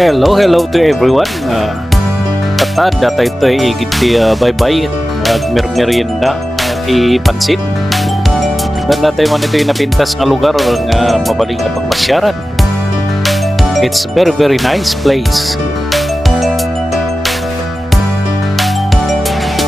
Hello, hello to everyone. Uh, Katad, data ito ay igit ti uh, bye-bye. Nagmermerienda uh, ti pansit. Dan natay man ito napintas nga lugar nga mabaling na pagmasyaran. It's very very nice place.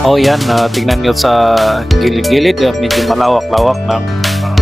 Oh yan, uh, tingnan nyo sa gilid-gilid, uh, medyo malawak-lawak ng, uh,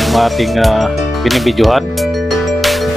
ng ating uh, binibidyohan.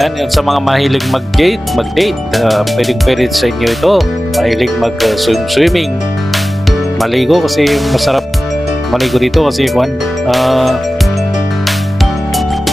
Yan, yun sa mga mahilig mag-date, mag-date, uh, pwedeng pwede sa inyo ito. Mahilig mag-swim-swimming, maligo kasi masarap maligo dito kasi one, uh,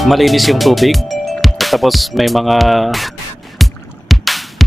malinis yung tubig. Tapos may mga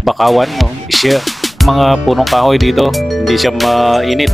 bakawan, no? siya, mga punong kahoy dito, hindi siya mainit.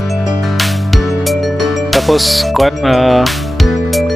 Tapos, kwan, uh,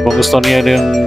kung gusto niya yung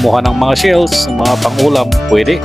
kumuha ng mga shells, ng mga pangulam, pwede.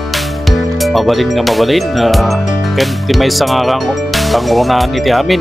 Mabalin nga mabalin. Uh, kan ti may sa nga kang iti amin.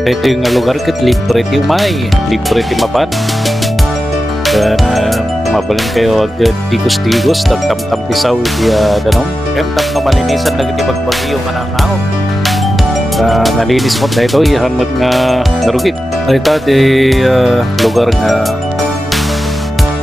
Pwede nga lugar kat libre ti umay, libre ti mapan. Kan uh, mabalin kayo agad digos-digos, tagtam-tampisaw iti uh, danong. Kan tam na malinisan na iti bagbagiyo nga nang ahon. Uh, nalinis mo dahil ito, ihan mo nga narugit. Ito di uh, lugar nga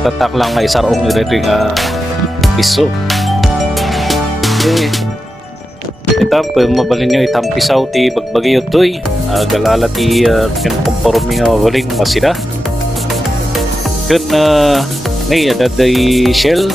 tatak lang nga isarong nila ito nga piso. Okay. Ito, mabalin nyo itampisaw ti bagbagi ito eh. Uh, galala ti uh, kinukompormi nga mabaling masida. Kun na uh, nay adaday shell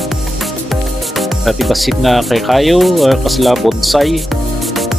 dati basit na kay kayo uh, kasla bonsai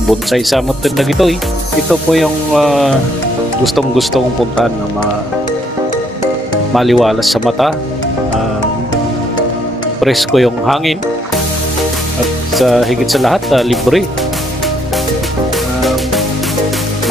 bonsai sa motor na gito eh. Ito po yung uh, gustong gusto kong puntahan na ma maliwalas sa mata presko yung hangin. At sa higit sa lahat uh, libre. Um,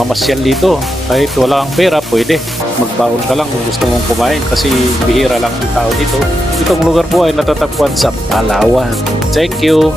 mamasyal dito. Kahit wala kang pera pwede. Magbaon ka lang kung gusto mong kumain kasi bihira lang yung tao dito. Itong lugar po ay natatagpuan sa Palawan. Thank you